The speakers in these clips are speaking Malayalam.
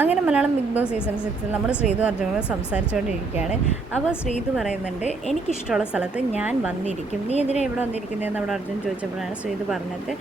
അങ്ങനെ മലയാളം ബിഗ് ബോസ് സീസൺ സിക്സിൽ നമ്മൾ ശ്രീതു അർജുനോട് സംസാരിച്ചുകൊണ്ടിരിക്കുകയാണ്. അപ്പോൾ ശ്രീതു പറയുന്നുണ്ട് എനിക്കിഷ്ടമുള്ള സ്ഥലത്ത് ഞാൻ വന്നിരിക്കും. നീ എന്തിനാ ഇവിടെ വന്നിരിക്കുന്നതെന്ന് അവിടെ അർജുൻ ചോദിച്ചപ്പോഴാണ് ശ്രീതു പറഞ്ഞത്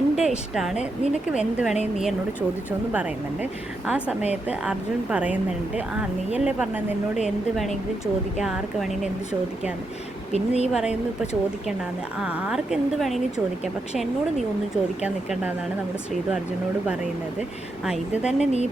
എന്റെ ഇഷ്ടമാണ്. നിനക്ക് എന്ത് വേണമെങ്കിൽ നീ എന്നോട് ചോദിച്ചോ എന്ന് പറയുന്നുണ്ട്. ആ സമയത്ത് അർജുൻ പറയുന്നുണ്ട് ആ നീയല്ലേ പറഞ്ഞത് നിന്നോട് എന്ത് വേണമെങ്കിലും ചോദിക്കാം ആർക്ക് വേണമെങ്കിലും എന്ത് ചോദിക്കാമെന്ന് പിന്നെ നീ പറയുന്നു ഇപ്പോൾ ചോദിക്കേണ്ടെന്ന്. ആ ആർക്ക് എന്ത് വേണമെങ്കിലും ചോദിക്കാം പക്ഷേ എന്നോട് നീ ഒന്നും ചോദിക്കാൻ നിൽക്കേണ്ടതെന്നാണ് നമ്മുടെ ശ്രീതു അർജുനോട് പറയുന്നത്. ആ ഇത് തന്നെ നീ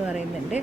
പറയുന്നതെന്ന് പറയുന്നുണ്ട്.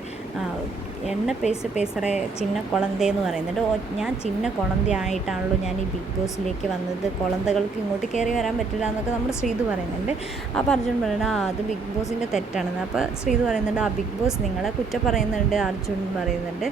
എന്നെ പേസ് പേസറെ ചിന്ന കുളന്ത എന്ന് പറയുന്നുണ്ട്. ഞാൻ ചിന്ന കുളന്ത ആയിട്ടാണല്ലോ ഞാൻ ഈ ബിഗ് ബോസിലേക്ക് വന്നത്. കുളന്തകൾക്ക് ഇങ്ങോട്ട് കയറി വരാൻ പറ്റില്ല എന്നൊക്കെ നമ്മുടെ ശ്രീതു പറയുന്നുണ്ട്. അപ്പോൾ അർജുൻ പറയുന്നത് ആ അത് ബിഗ് ബോസിന്റെ തെറ്റാണെന്ന്. അപ്പോൾ ശ്രീതു പറയുന്നുണ്ട് ആ ബിഗ് ബോസ് നിങ്ങളെ കുറ്റ പറയുന്നുണ്ട് അർജുൻ പറയുന്നുണ്ട്.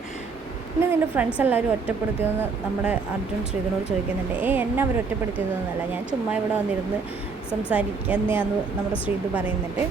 പിന്നെ നിന്റെ ഫ്രണ്ട്സ് എല്ലാവരും ഒറ്റപ്പെടുത്തിയതെന്ന് നമ്മുടെ അർജുൻ ശ്രീധനോട് ചോദിക്കുന്നുണ്ട്. ഏ എന്നെ അവർ ഒറ്റപ്പെടുത്തിയതൊന്നുമല്ല. ഞാൻ ചുമ്മാ ഇവിടെ വന്നിരുന്ന് സംസാരിക്കുന്നതാന്ന് നമ്മുടെ ശ്രീധു പറയുന്നുണ്ട്.